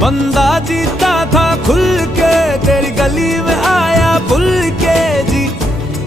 बंदा जीता था खुल के, तेरी गली में आया भूल के जी।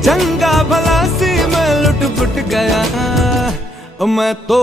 चंगा भला सी मैं लुट पुट गया मैं तो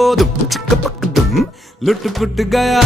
लुट पुट गया।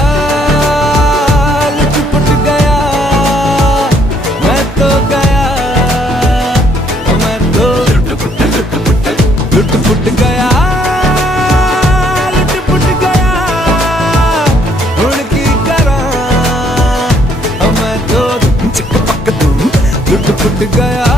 फुट गया